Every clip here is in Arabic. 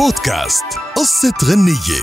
بودكاست قصة غنية.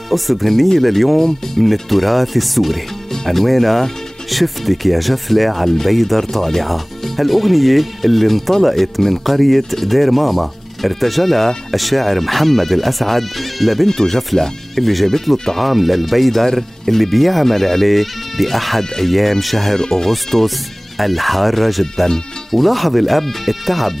قصة غنية لليوم من التراث السوري. عنوانها شفتك يا جفلة على البيدر طالعة. هالأغنية اللي انطلقت من قرية دير ماما. ارتجلها الشاعر محمد الأسعد لبنته جفلة اللي جابت له الطعام للبيدر اللي بيعمل عليه بأحد أيام شهر أغسطس. الحارة جدا. ولاحظ الأب التعب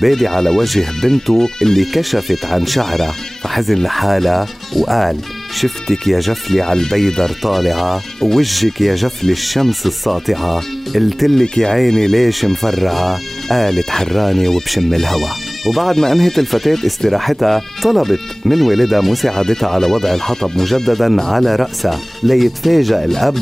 بادي على وجه بنته اللي كشفت عن شعرها. فحزن لحالها وقال شفتك يا جفلي على البيدر طالعة ووجهك يا جفلي الشمس الساطعة. قلتلك يا عيني ليش مفرعة؟ قالت حراني وبشم الهوى. وبعد ما أنهت الفتاة استراحتها طلبت من والدها مساعدتها على وضع الحطب مجددا على رأسها ليتفاجأ الأب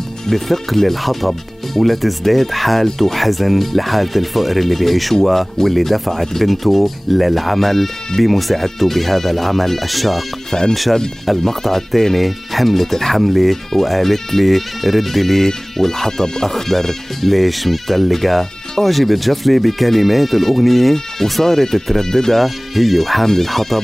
بثقل الحطب. ولتزداد حالته حزن لحالة الفقر اللي بيعيشوها واللي دفعت بنته للعمل بمساعدته بهذا العمل الشاق. فأنشد المقطع الثاني حملت الحملة وقالت لي رد لي والحطب أخضر ليش متلقة أعجبت جفلي بكلمات الأغنية وصارت ترددها هي وحامل الحطب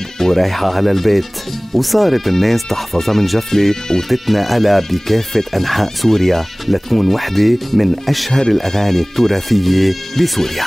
ورايحة على البيت. وصارت الناس تحفظها من جفلي وتتنقلها بكافة أنحاء سوريا لتكون وحدة من أشهر الأغاني التراثية بسوريا.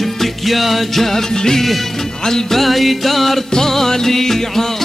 شفتك يا جفلي عالبيدار طالعة.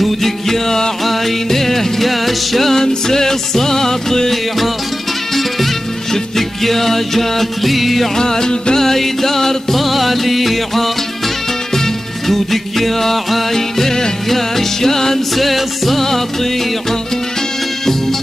جودك يا عينه يا الشمس الساطعة شفتك يا جفلي عالبيدار طالعة. جودك يا عينه يا الشمس الساطعة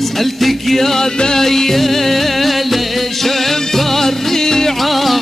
سألتك يا بيه ليش مفرعة.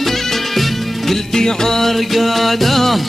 قلتي عرقانة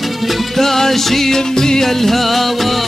داشي يمي الهوى.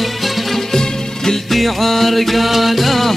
قلتي عرقانة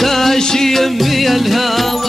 داشي يمي الهوى.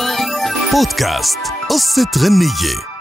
بودكاست قصة غنية.